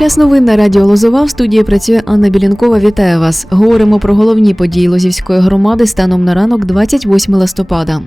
Час новин на радіо Лозова в студії працює Анна Білянкова. Вітаю вас. Говоримо про головні події Лозівської громади станом на ранок 28 листопада.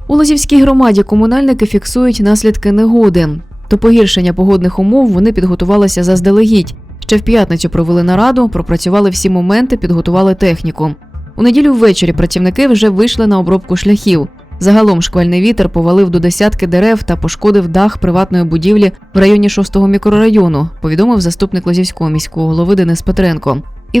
У Лозівській громаді комунальники фіксують наслідки негоди. До погіршення погодних умов вони підготувалися заздалегідь. Ще в п'ятницю провели нараду, пропрацювали всі моменти, підготували техніку. У неділю ввечері працівники вже вийшли на обробку шляхів. Загалом шквальний вітер повалив до десятки дерев та пошкодив дах приватної будівлі в районі 6-го мікрорайону, повідомив заступник Лозівського міського голови Денис Петренко. І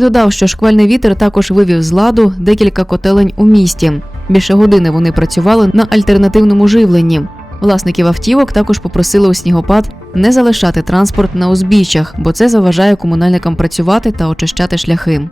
додав, що шквальний вітер також вивів з ладу декілька котелень у місті. Більше години вони працювали на альтернативному живленні. Власників автівок також попросили у снігопад не залишати транспорт на узбіччях, бо це заважає комунальникам працювати та очищати шляхи.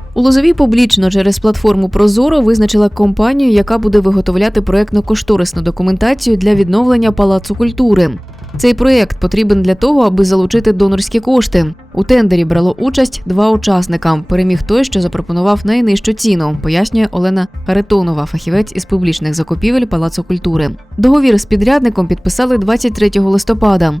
У Лозовій публічно через платформу Прозоро визначила компанію, яка буде виготовляти проектно-кошторисну документацію для відновлення палацу культури. Цей проєкт потрібен для того, аби залучити донорські кошти. У тендері брало участь два учасника. Переміг той, що запропонував найнижчу ціну, пояснює Олена Харитонова, фахівець із публічних закупівель Палацу культури. Договір з підрядником підписали 23 листопада.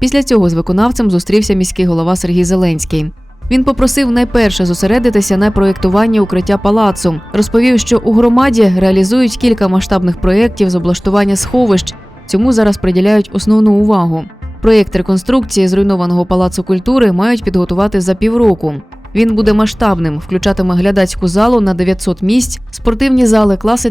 Після цього з виконавцем зустрівся міський голова Сергій Зеленський. Він попросив найперше зосередитися на проєктуванні укриття палацу. Розповів, що у громаді реалізують кілька масштабних проєктів з облаштування сховищ. Цьому зараз приділяють основну увагу. Проєкт реконструкції зруйнованого палацу культури мають підготувати за півроку. Він буде масштабним, включатиме глядацьку залу на 900 місць, спортивні зали, класи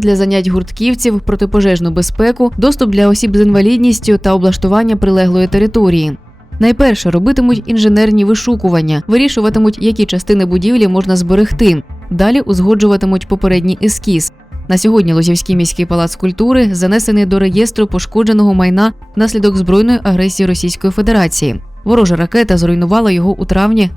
для занять гуртківців, протипожежну безпеку, доступ для осіб з інвалідністю та облаштування прилеглої території. Найперше робитимуть інженерні вишукування, вирішуватимуть, які частини будівлі можна зберегти. Далі узгоджуватимуть попередній ескіз. На сьогодні Лозівський міський палац культури занесений до реєстру пошкодженого майна внаслідок збройної агресії Російської Федерації. Ворожа ракета зруйнувала його у травні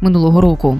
минулого року.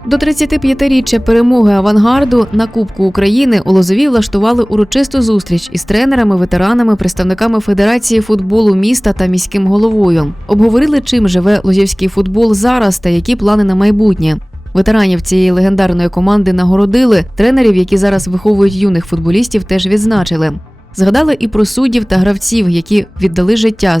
До 35-річчя перемоги авангарду на Кубку України у Лозові влаштували урочисту зустріч із тренерами, ветеранами, представниками Федерації футболу міста та міським головою. Обговорили, чим живе лозівський футбол зараз та які плани на майбутнє. Ветеранів цієї легендарної команди нагородили. Тренерів, які зараз виховують юних футболістів, теж відзначили. Згадали і про суддів та гравців, які віддали життя,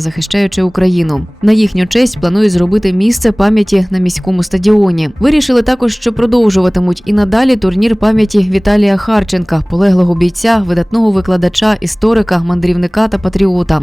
захищаючи Україну. На їхню честь планують зробити місце пам'яті на міському стадіоні. Вирішили також, що продовжуватимуть і надалі турнір пам'яті Віталія Харченка, полеглого бійця, видатного викладача, історика, мандрівника та патріота.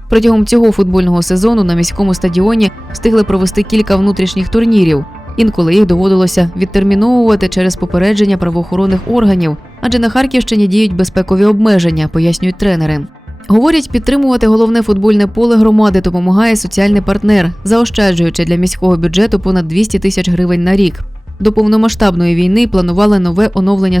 Протягом цього футбольного сезону на міському стадіоні встигли провести кілька внутрішніх турнірів. Інколи їх доводилося відтерміновувати через попередження правоохоронних органів, адже на Харківщині діють безпекові обмеження, пояснюють тренери. Говорять, підтримувати головне футбольне поле громади допомагає соціальний партнер, заощаджуючи для міського бюджету понад 200 тисяч гривень на рік. До повномасштабної війни планували нове оновлення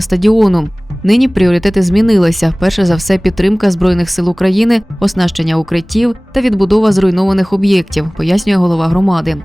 стадіону. Нині пріоритети змінилися. Перше за все, підтримка збройних сил України, оснащення укриттів та відбудова зруйнованих об'єктів, пояснює голова громади.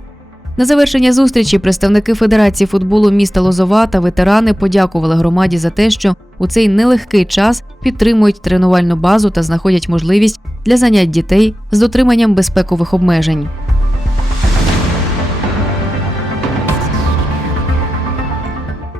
На завершення зустрічі представники Федерації футболу міста Лозова та ветерани подякували громаді за те, що у цей нелегкий час підтримують тренувальну базу та знаходять можливість для занять дітей з дотриманням безпекових обмежень.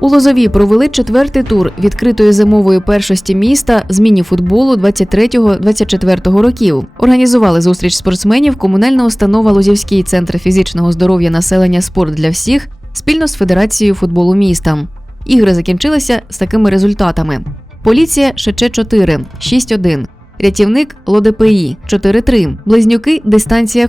У Лозові провели четвертий тур відкритої зимової першості міста з міні-футболу 23-24 років. Організували зустріч спортсменів комунальна установа Лозівський центр фізичного здоров'я населення Спорт для всіх спільно з Федерацією футболу міста. Ігри закінчилися з такими результатами: Поліція ШЧ 4 6-1. Рятівник ЛОДПІ 4-3. Близнюки дистанція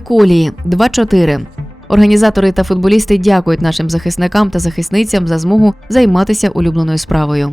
колії 2-4. Організатори та футболісти дякують нашим захисникам та захисницям за змогу займатися улюбленою справою.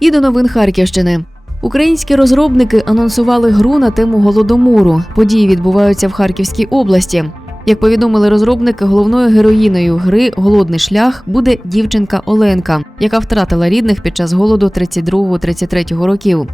І до новин Харківщини. Українські розробники анонсували гру на тему голодомору. Події відбуваються в Харківській області. Як повідомили розробники, головною героїною гри Голодний шлях буде дівчинка Оленка, яка втратила рідних під час голоду 32-33 років.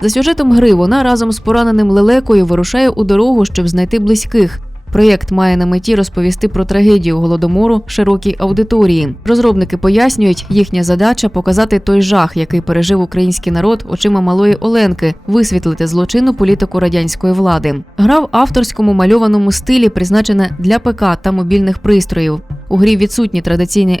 За сюжетом гри вона разом з пораненим лелекою вирушає у дорогу, щоб знайти близьких. Проєкт має на меті розповісти про трагедію голодомору широкій аудиторії. Розробники пояснюють, їхня задача показати той жах, який пережив український народ очима малої Оленки, висвітлити злочинну політику радянської влади. Гра в авторському мальованому стилі призначена для ПК та мобільних пристроїв. У грі відсутні традиційні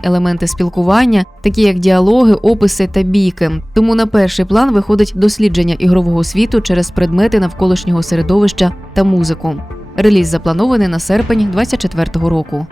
елементи спілкування, такі як діалоги, описи та бійки. Тому на перший план виходить дослідження ігрового світу через предмети навколишнього середовища та музику. Реліз запланований на серпень 2024 року.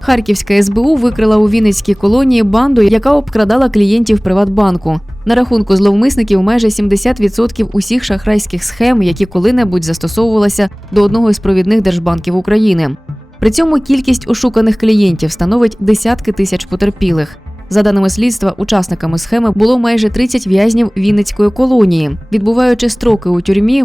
Харківська СБУ викрила у Вінницькій колонії банду, яка обкрадала клієнтів Приватбанку. На рахунку зловмисників майже 70% усіх шахрайських схем, які коли-небудь застосовувалися до одного із провідних держбанків України. При цьому кількість ошуканих клієнтів становить десятки тисяч потерпілих. За даними слідства, учасниками схеми було майже 30 в'язнів Вінницької колонії. Відбуваючи строки у тюрмі,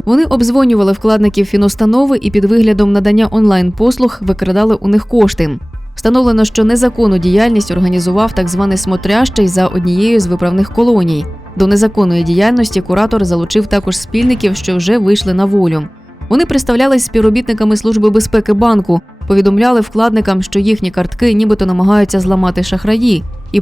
вони обдзвонювали вкладників фінустанови і під виглядом надання онлайн-послуг викрадали у них кошти. Встановлено, що незаконну діяльність організував так званий смотрящий за однією з виправних колоній. До незаконної діяльності куратор залучив також спільників, що вже вийшли на волю. Вони представлялись співробітниками Служби безпеки банку, повідомляли вкладникам, що їхні картки нібито намагаються зламати шахраї, і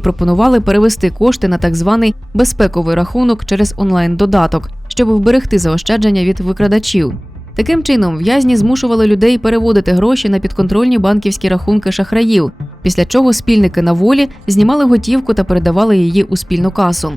пропонували перевести кошти на так званий безпековий рахунок через онлайн-додаток, щоб вберегти заощадження від викрадачів. Таким чином, в'язні змушували людей переводити гроші на підконтрольні банківські рахунки шахраїв, після чого спільники на волі знімали готівку та передавали її у спільну касу.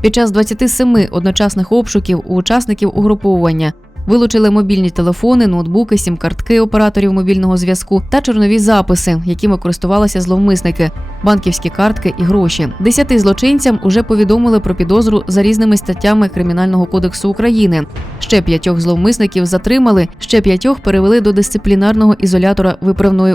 Під час 27 одночасних обшуків у учасників угруповування вилучили мобільні телефони, ноутбуки, сім-картки операторів мобільного зв'язку та чорнові записи, якими користувалися зловмисники, банківські картки і гроші. Десяти злочинцям уже повідомили про підозру за різними статтями Кримінального кодексу України. Ще п'ятьох зловмисників затримали, ще п'ятьох перевели до дисциплінарного ізолятора виправної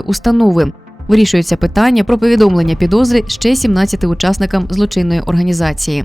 установи. Вирішується питання про повідомлення підозри ще 17 учасникам злочинної організації.